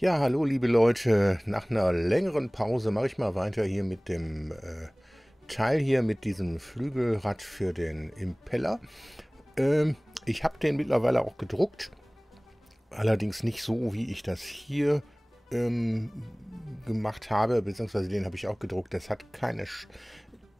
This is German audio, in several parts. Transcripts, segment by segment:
Ja, hallo liebe Leute. Nach einer längeren Pause mache ich mal weiter hier mit dem äh, Teil hier, mit diesem Flügelrad für den Impeller. Ähm, ich habe den mittlerweile auch gedruckt. Allerdings nicht so, wie ich das hier ähm, gemacht habe, beziehungsweise den habe ich auch gedruckt. Das hat keine,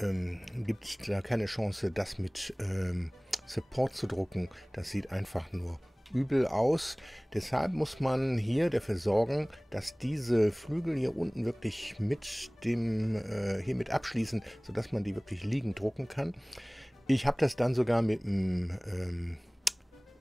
ähm, gibt da keine Chance, das mit ähm, Support zu drucken. Das sieht einfach nur übel aus. Deshalb muss man hier dafür sorgen, dass diese Flügel hier unten wirklich mit dem äh, hier mit abschließen, sodass man die wirklich liegend drucken kann. Ich habe das dann sogar mit dem ähm,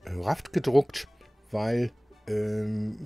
Raft gedruckt, weil ähm,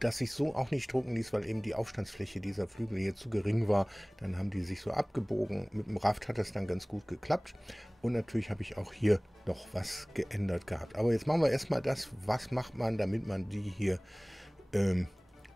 das sich so auch nicht drucken ließ, weil eben die Aufstandsfläche dieser Flügel hier zu gering war. Dann haben die sich so abgebogen. Mit dem Raft hat das dann ganz gut geklappt. Und natürlich habe ich auch hier noch was geändert gehabt. Aber jetzt machen wir erstmal das, was macht man, damit man die hier ähm,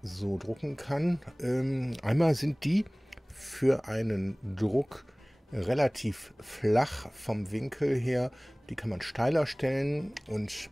so drucken kann. Ähm, einmal sind die für einen Druck relativ flach vom Winkel her. Die kann man steiler stellen und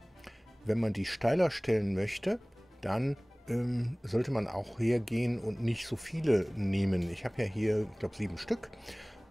wenn man die steiler stellen möchte, dann ähm, sollte man auch hergehen und nicht so viele nehmen. Ich habe ja hier, ich glaube, sieben Stück.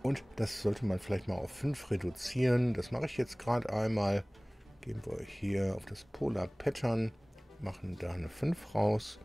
Und das sollte man vielleicht mal auf 5 reduzieren. Das mache ich jetzt gerade einmal. Gehen wir hier auf das Polar Pattern, machen da eine 5 raus.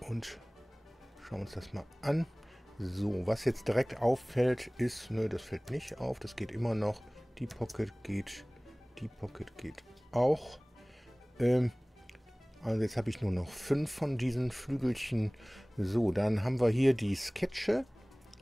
Und schauen uns das mal an. So, was jetzt direkt auffällt, ist, nö, das fällt nicht auf, das geht immer noch. Die Pocket geht, die Pocket geht auch. Ähm, also jetzt habe ich nur noch fünf von diesen Flügelchen. So, dann haben wir hier die Sketche.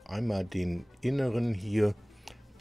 Einmal den inneren hier.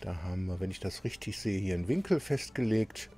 Da haben wir, wenn ich das richtig sehe, hier einen Winkel festgelegt.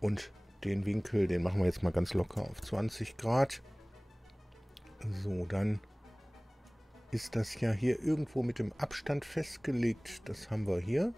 Und den Winkel, den machen wir jetzt mal ganz locker auf 20 Grad. So, dann ist das ja hier irgendwo mit dem Abstand festgelegt. Das haben wir hier.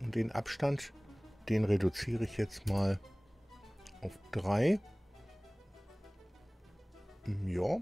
Und den Abstand, den reduziere ich jetzt mal auf 3. Ja.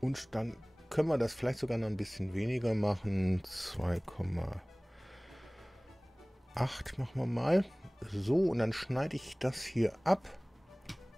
Und dann können wir das vielleicht sogar noch ein bisschen weniger machen. 2,8 machen wir mal. So, und dann schneide ich das hier ab.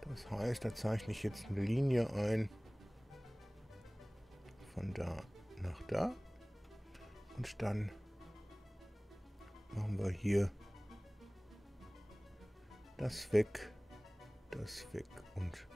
Das heißt, da zeichne ich jetzt eine Linie ein von da nach da. Und dann machen wir hier das weg, das weg und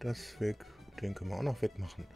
das weg. Den können wir auch noch wegmachen.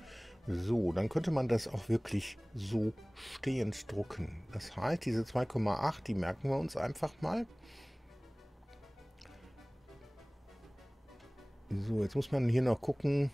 So, dann könnte man das auch wirklich so stehend drucken. Das heißt, diese 2,8, die merken wir uns einfach mal. So, jetzt muss man hier noch gucken,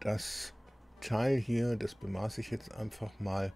dass Teil hier, das bemaße ich jetzt einfach mal.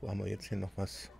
Wo haben wir jetzt hier noch was?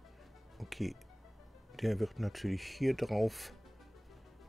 Okay, der wird natürlich hier drauf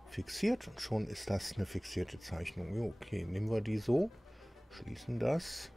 fixiert und schon ist das eine fixierte Zeichnung. Okay, nehmen wir die so, schließen das.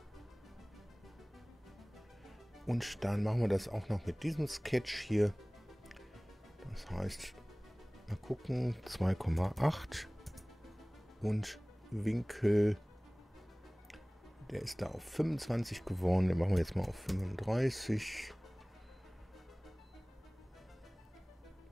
Und dann machen wir das auch noch mit diesem Sketch hier. Das heißt, mal gucken, 2,8 und Winkel, der ist da auf 25 geworden. Den machen wir jetzt mal auf 35.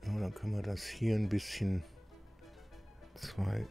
Ja, dann können wir das hier ein bisschen 2,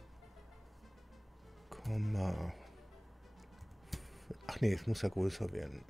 Ach nee, es muss ja größer werden.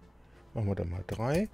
Machen wir da mal 3.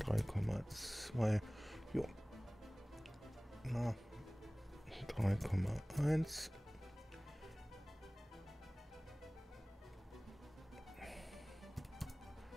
3,2. Jo. Na, 3,1.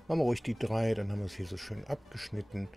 Machen wir ruhig die 3, dann haben wir es hier so schön abgeschnitten.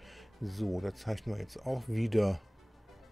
So, da zeichnen wir jetzt auch wieder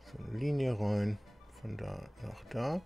so eine Linie rein. Von da nach da.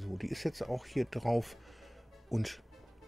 So, die ist jetzt auch hier drauf. Und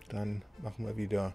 dann machen wir wieder...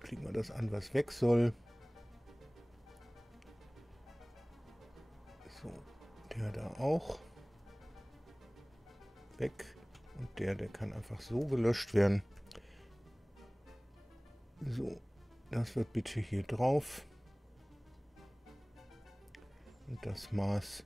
Kriegen wir das an, was weg soll. Der da auch. Weg. Und der, der kann einfach so gelöscht werden. So, das wird bitte hier drauf. Und das Maß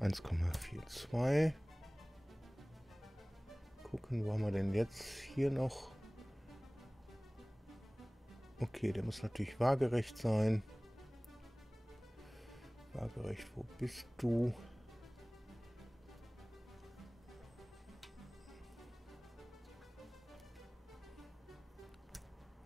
1,42. gucken, wo haben wir denn jetzt hier noch? Okay, der muss natürlich waagerecht sein. Waagerecht, wo bist du?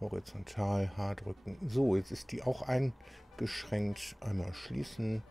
Horizontal, H drücken. So, jetzt ist die auch eingeschränkt. Einmal schließen.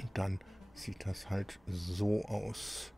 Und dann sieht das halt so aus.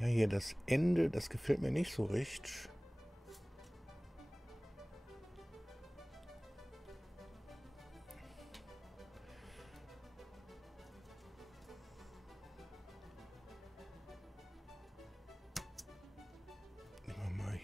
Ja, hier das Ende, das gefällt mir nicht so recht.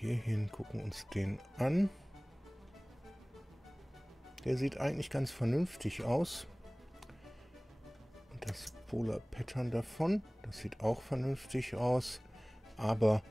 Hier hin, gucken uns den an. Der sieht eigentlich ganz vernünftig aus. Und das Polar Pattern davon, das sieht auch vernünftig aus. Aber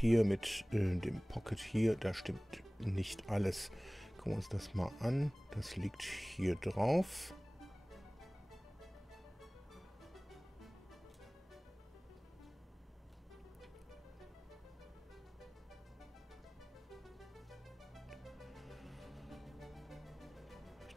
hier mit äh, dem Pocket hier, da stimmt nicht alles. Gucken wir uns das mal an. Das liegt hier drauf.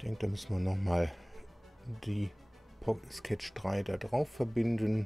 Denke, da müssen wir nochmal die Sketch 3 da drauf verbinden.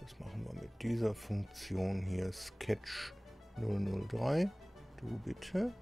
Das machen wir mit dieser Funktion hier Sketch 003. Du bitte.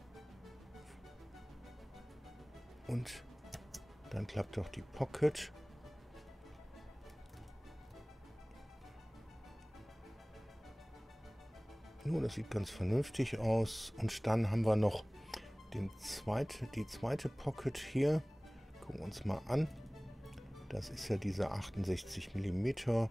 Und dann klappt auch die Pocket. Nur, das sieht ganz vernünftig aus. Und dann haben wir noch den zweite, die zweite Pocket hier gucken uns mal an. Das ist ja dieser 68 mm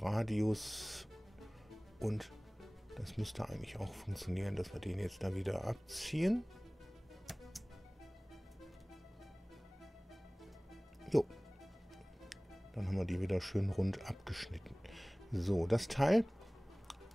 Radius und das müsste eigentlich auch funktionieren, dass wir den jetzt da wieder abziehen. Jo. Dann haben wir die wieder schön rund abgeschnitten. So, das Teil,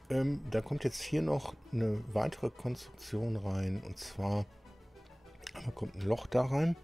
ähm, da kommt jetzt hier noch eine weitere Konstruktion rein. Und zwar, da kommt ein Loch da rein.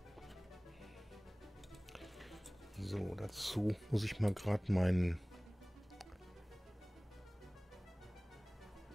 So, dazu muss ich mal gerade meinen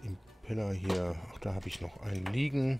Impeller hier, auch da habe ich noch einen liegen.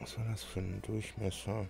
Was war das für ein Durchmesser?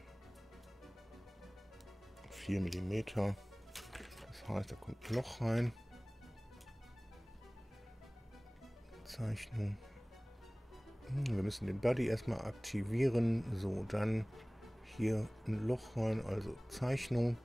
4 mm. Das heißt, da kommt ein Loch rein. Zeichnung. Wir müssen den Buddy erstmal aktivieren. So, dann hier ein Loch rein, also Zeichnung.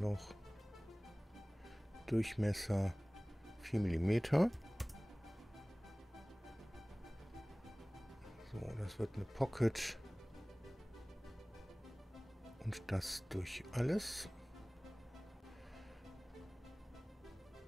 Loch. Durchmesser 4 mm. So, das wird eine Pocket. Und das durch alles.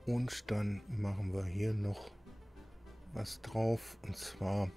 Und dann machen wir hier noch was drauf. Und zwar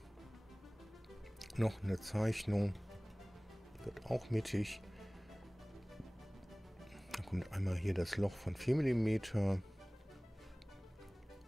noch eine Zeichnung. Wird auch mittig. Da kommt einmal hier das Loch von 4 mm.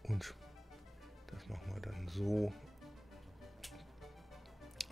Und das machen wir dann so.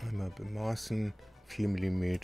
Einmal bemaßen. 4 mm.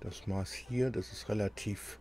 Das Maß hier, das ist relativ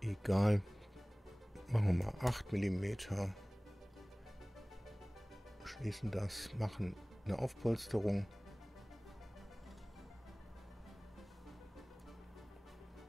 egal. Machen wir mal 8 mm. Schließen das, machen eine Aufpolsterung.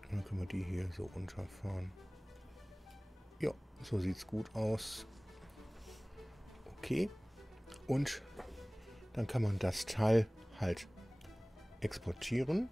Dann können wir die hier so runterfahren. Ja, so sieht es gut aus. Okay. Und dann kann man das Teil halt exportieren.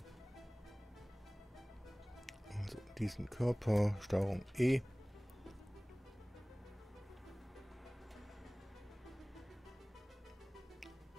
Also diesen Körper, Steuerung E.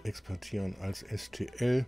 exportieren als STL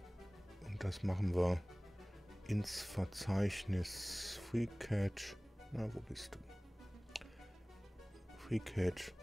und das machen wir ins Verzeichnis FreeCAD. Na, wo bist du? FreeCAD.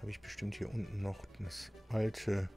Habe ich bestimmt hier unten noch das alte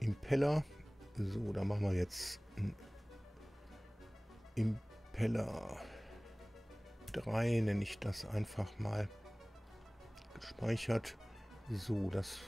Impeller. So, da machen wir jetzt ein Impeller 3, nenne ich das einfach mal gespeichert. So, das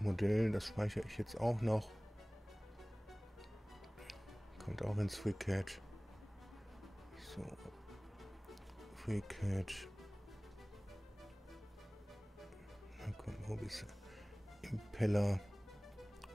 Modell, das speichere ich jetzt auch noch. Kommt auch ins FreeCAD. So. FreeCAD. Na komm, wo bist du? Impeller.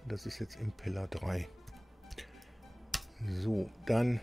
Das ist jetzt Impeller 3. So, dann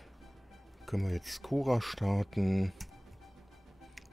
können wir jetzt Cura starten.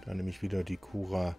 Da nehme ich wieder die Cura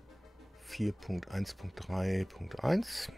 4.1.3.1.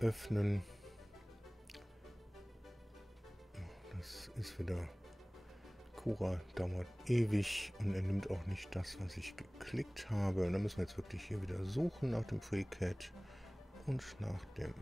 Öffnen. Das ist wieder... Cura dauert ewig und er nimmt auch nicht das, was ich geklickt habe. Und dann müssen wir jetzt wirklich hier wieder suchen nach dem FreeCAD und nach dem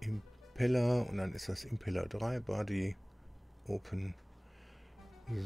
Impeller. Und dann ist das Impeller 3 Body Open.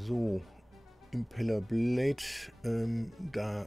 So, Impeller Blade, ähm, da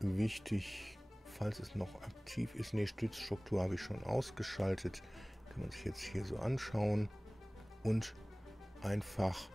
wichtig, falls es noch aktiv ist. Ne, Stützstruktur habe ich schon ausgeschaltet. Kann man sich jetzt hier so anschauen und einfach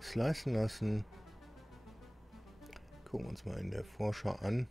slicen lassen. Gucken wir uns mal in der Vorschau an.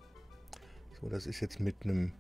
So, das ist jetzt mit einem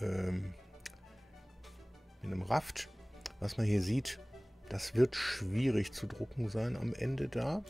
ähm, mit einem Raft. Was man hier sieht, das wird schwierig zu drucken sein am Ende da.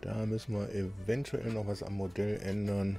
Da müssen wir eventuell noch was am Modell ändern.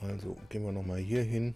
Also gehen wir nochmal hier hin.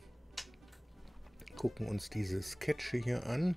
Gucken uns diese Sketche hier an.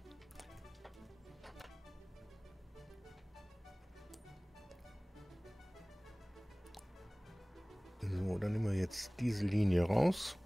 So, dann nehmen wir jetzt diese Linie raus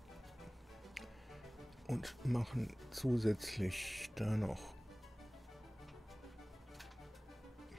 und machen zusätzlich da noch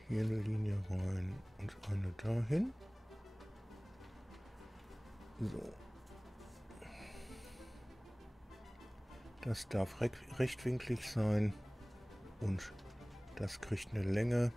hier eine Linie rein und eine dahin. So. Das darf re rechtwinklig sein und das kriegt eine Länge.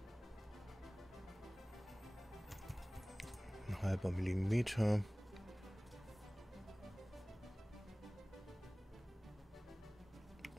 Ein halber Millimeter.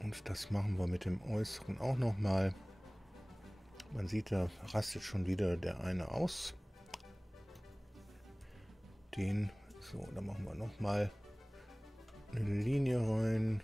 Und das machen wir mit dem Äußeren auch noch mal. Man sieht, da rastet schon wieder der eine aus. Den, so, dann machen wir noch mal eine Linie rein.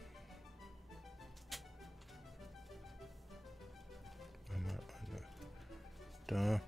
Da.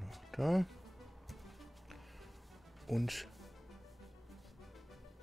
Noch da. Und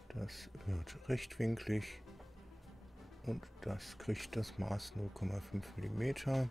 das wird rechtwinklig und das kriegt das Maß 0,5 mm.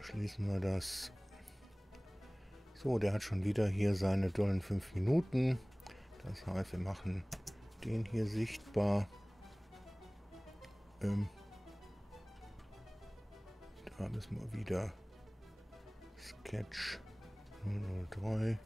Schließen wir das. So, der hat schon wieder hier seine dollen 5 Minuten. Das heißt, wir machen den hier sichtbar. Ähm, da müssen wir wieder Sketch 003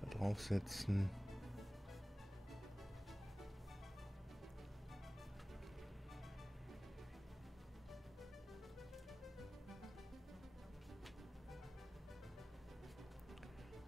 da draufsetzen.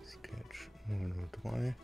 Sketch 003.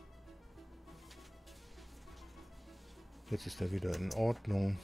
Jetzt ist er wieder in Ordnung.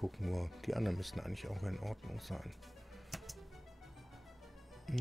Gucken wir. Die anderen müssen eigentlich auch in Ordnung sein.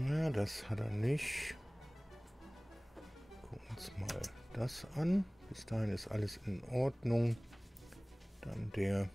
Ja, das hat er nicht uns mal das an. Bis dahin ist alles in Ordnung. Dann der.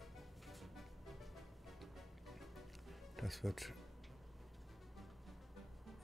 Das wird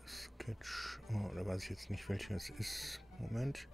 Sketch. Oh, da weiß ich jetzt nicht, welcher es ist. Moment.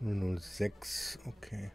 006. Okay.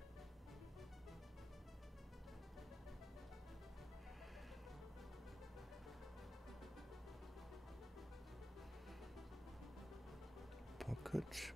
Pocket.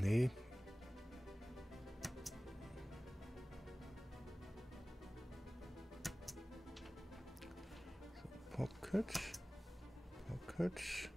Nee. So, Pocket. Pocket.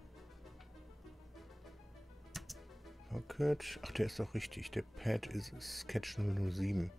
Rocket. Ach, der ist doch richtig. Der Pad ist Sketch 007.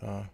Da.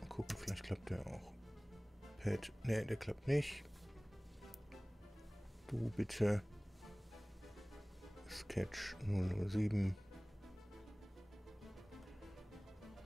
Mal gucken, vielleicht klappt der auch. Pad. Ne, der klappt nicht. Du bitte. Sketch 007.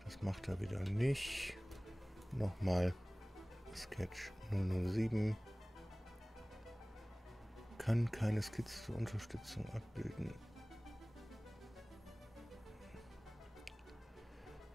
Das macht er wieder nicht. Nochmal Sketch 007. Kann keine Skizze zur Unterstützung abbilden.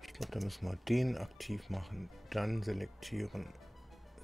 Ich glaube, da müssen wir den aktiv machen. Dann selektieren.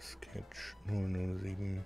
Sketch 007.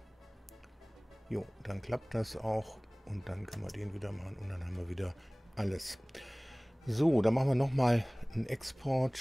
Jo, dann klappt das auch. Und dann können wir den wieder machen. Und dann haben wir wieder alles. So, dann machen wir nochmal einen Export.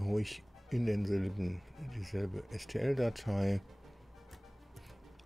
Ruhig in denselben, dieselbe STL-Datei.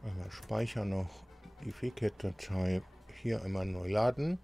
Einmal speichern noch die FECAT-Datei. Hier einmal neu laden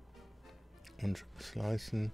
und slicen.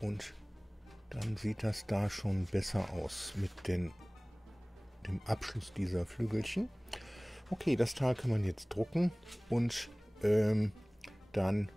Und dann sieht das da schon besser aus mit den, dem Abschluss dieser Flügelchen. Okay, das Teil kann man jetzt drucken und ähm, dann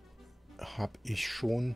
habe ich schon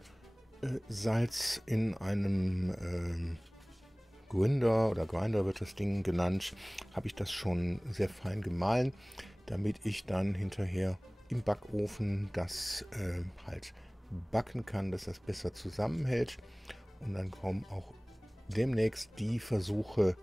äh, Salz in einem äh, Grinder oder Grinder wird das Ding genannt, habe ich das schon sehr fein gemahlen, damit ich dann hinterher im Backofen das äh, halt backen kann, dass das besser zusammenhält. Und dann kommen auch demnächst die Versuche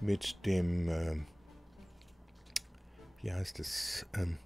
mit dem, äh, wie heißt es, ähm,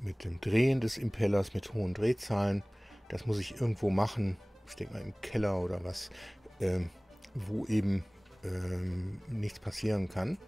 mit dem Drehen des Impellers mit hohen Drehzahlen. Das muss ich irgendwo machen. Ich denke mal im Keller oder was, ähm, wo eben ähm, nichts passieren kann.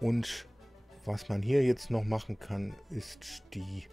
Und was man hier jetzt noch machen kann, ist die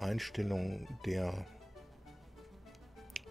Einstellung der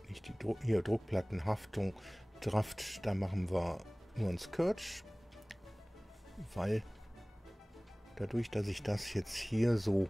nicht die Dru hier Druckplattenhaftung Draft, da machen wir nur ein Scourge, weil dadurch, dass ich das jetzt hier so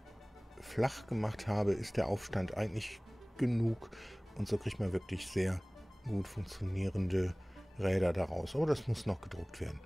flach gemacht habe, ist der Aufstand eigentlich genug und so kriegt man wirklich sehr gut funktionierende Räder daraus. Aber das muss noch gedruckt werden.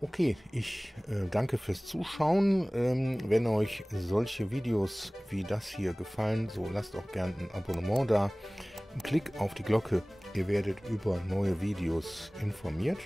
Okay, ich äh, danke fürs Zuschauen. Ähm, wenn euch solche Videos wie das hier gefallen, so lasst auch gerne ein Abonnement da. Klick auf die Glocke, ihr werdet über neue Videos informiert.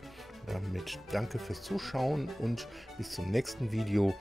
Damit danke fürs Zuschauen und bis zum nächsten Video.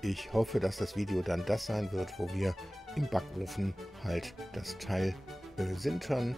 Ich hoffe, dass das Video dann das sein wird, wo wir im Backofen halt das Teil äh, sintern.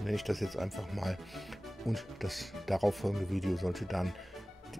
Nenne ich das jetzt einfach mal. Und das darauf folgende Video sollte dann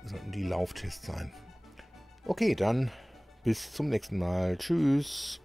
sollten die Lauftests sein. Okay, dann bis zum nächsten Mal. Tschüss.